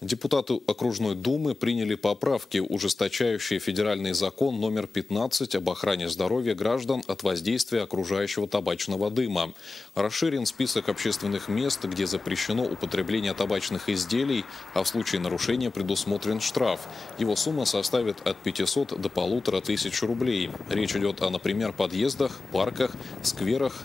Депутаты окружной думы приняли поправки, ужесточающие федеральный закон номер 15 об охране здоровья граждан от воздействия окружающего табачного дыма. Расширен список общественных мест, где запрещено употребление табачных изделий, а в случае нарушения предусмотрен штраф. Его сумма составит от 500 до полутора тысяч рублей. Речь идет о, например, подъездах, парках, скверах.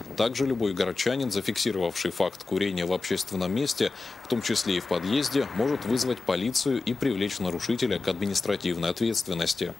Также любой городчанин, зафиксировавший факт курения в общественном месте, в том числе и в подъезде, может вызвать вызвать полицию и привлечь нарушителя к административной ответственности.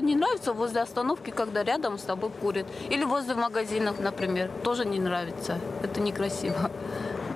Не нравится возле остановки, когда рядом с тобой курят. Или возле магазинов, например. Тоже не нравится. Это некрасиво.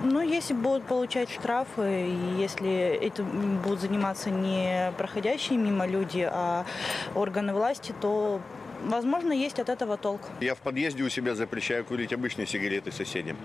Ну, если будут получать штрафы, и если это будут заниматься не проходящие мимо люди, а органы власти, то, возможно, есть от этого толк. Я в подъезде у себя запрещаю курить обычные сигареты соседям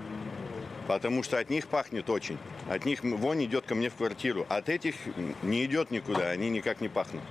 потому что от них пахнет очень. От них вонь идет ко мне в квартиру. От этих не идет никуда, они никак не пахнут.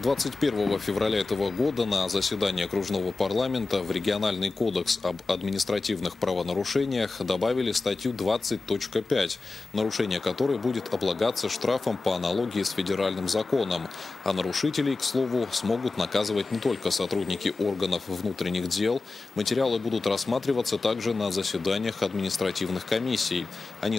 21 февраля этого года на заседании окружного парламента в региональный кодекс об административных правонарушениях добавили статью 20.5, нарушение которой будет облагаться штрафом по аналогии с федеральным законом. А нарушителей, к слову, смогут наказывать не только сотрудники органов внутренних дел. Материалы будут рассматриваться также на заседаниях административных комиссий. Они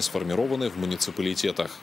сформированы в муниципалитетах.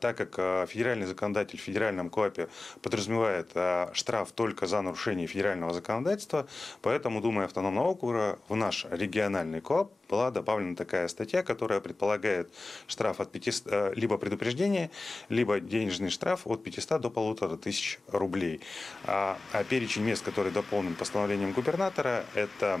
Так как э, федеральный законодатель в федеральном КОАПе подразумевает э, штраф только за нарушение федерального законодательства, поэтому Думой автономного округа в наш региональный КОАП была добавлена такая статья, которая предполагает штраф от 500, э, либо предупреждение, либо денежный штраф от 500 до полутора тысяч рублей. А, а перечень мест, который дополнен постановлением губернатора, это а,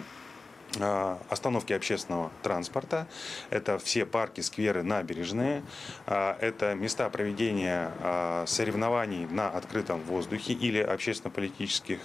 остановки общественного транспорта, это все парки, скверы, набережные, а, это места проведения а, соревнований на открытом воздухе или общественно-политических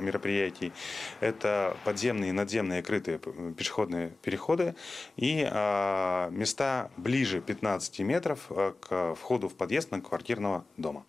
мероприятий, это подземные и надземные крытые пешеходные переходы. И места ближе 15 метров к входу в подъезд на квартирного дома.